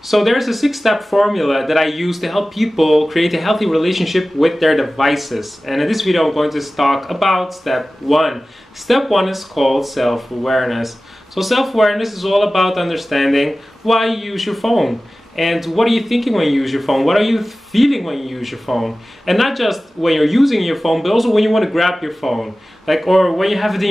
So there's a six-step formula that I use to help people create a healthy relationship with their devices. And in this video, I'm going to talk about step one. Step one is called self-awareness. So self-awareness is all about understanding why you use your phone. And what are you thinking when you use your phone? What are you feeling when you use your phone? And not just when you're using your phone, but also when you want to grab your phone. Like, or when you have it in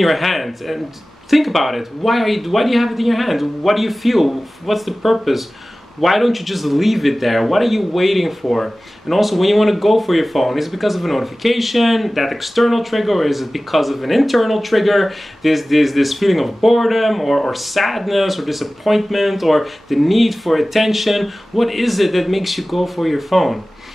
your hand. And think about it. Why, are you, why do you have it in your hand? What do you feel? What's the purpose? Why don't you just leave it there? What are you waiting for? And also, when you want to go for your phone, is it because of a notification, that external trigger, or is it because of an internal trigger? This this this feeling of boredom, or, or sadness, or disappointment, or the need for attention? What is it that makes you go for your phone?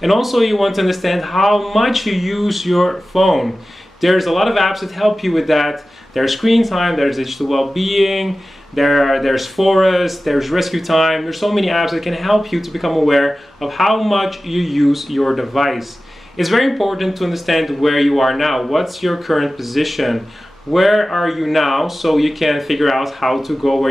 And also, you want to understand how much you use your phone. There's a lot of apps that help you with that. There's screen time, there's digital well-being, there are, there's Forest, there's Rescue Time. There's so many apps that can help you to become aware of how much you use your device. It's very important to understand where you are now. What's your current position? Where are you now so you can figure out how to go where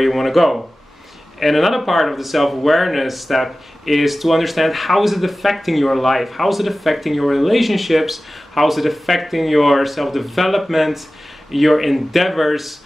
you want to go? And another part of the self-awareness step is to understand how is it affecting your life? How is it affecting your relationships? How is it affecting your self-development, your endeavors?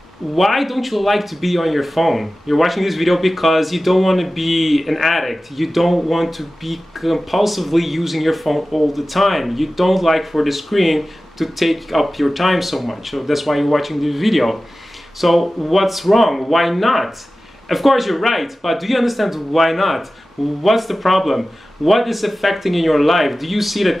Why don't you like to be on your phone? You're watching this video because you don't want to be an addict. You don't want to be compulsively using your phone all the time. You don't like for the screen to take up your time so much. So that's why you're watching this video. So what's wrong? Why not? Of course you're right, but do you understand why not? What's the problem? What is affecting in your life? Do you see that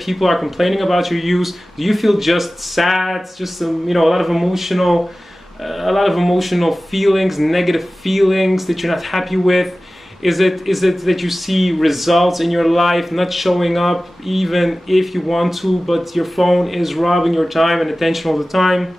people are complaining about your use? Do you feel just sad, just um, you know a lot of emotional a lot of emotional feelings, negative feelings that you're not happy with? Is it is it that you see results in your life not showing up even if you want to, but your phone is robbing your time and attention all the time?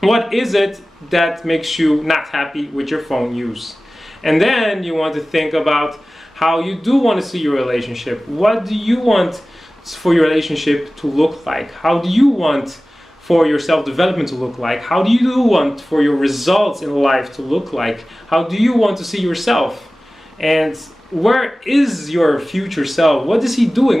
What is it that makes you not happy with your phone use? And then you want to think about how you do want to see your relationship. What do you want for your relationship to look like? How do you want for your self-development to look like? How do you want for your results in life to look like? How do you want to see yourself? And where is your future self? What is he doing?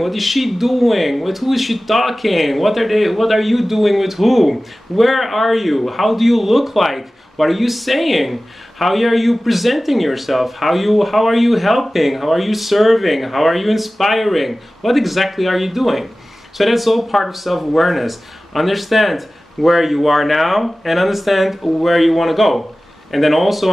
What is she doing? With who is she talking? What are they what are you doing with who? Where are you? How do you look like? What are you saying? How are you presenting yourself? How you how are you helping? How are you serving? How are you inspiring? What exactly are you doing? So that's all part of self-awareness. Understand where you are now and understand where you want to go. And then also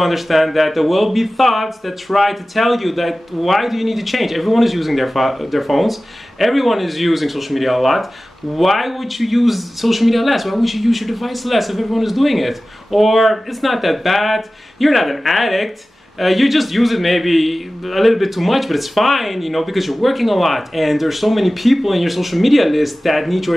understand that there will be thoughts that try to tell you that why do you need to change? Everyone is using their, their phones. Everyone is using social media a lot. Why would you use social media less? Why would you use your device less if everyone is doing it? Or it's not that bad. You're not an addict uh, you just use it maybe a little bit too much, but it's fine, you know, because you're working a lot and there's so many people in your social media list that need your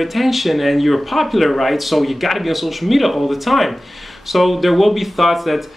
attention and you're popular, right? So you got to be on social media all the time. So there will be thoughts that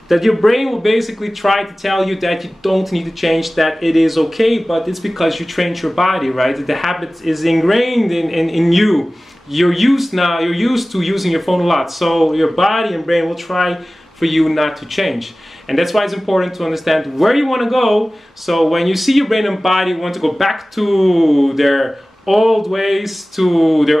that your brain will basically try to tell you that you don't need to change, that it is okay, but it's because you trained your body, right? The habit is ingrained in, in, in you. You're used now, you're used to using your phone a lot. So your body and brain will try for you not to change. And that's why it's important to understand where you want to go. So when you see your brain and body want to go back to their old ways, to their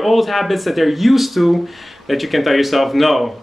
old habits that they're used to, that you can tell yourself, no,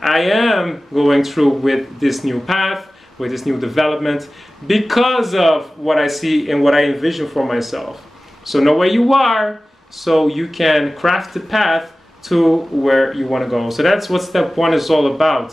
I am going through with this new path, with this new development, because of what I see and what I envision for myself. So know where you are, so you can craft the path to where you want to go. So that's what step one is all about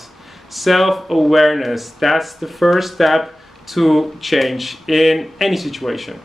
self-awareness. That's the first step to change in any situation.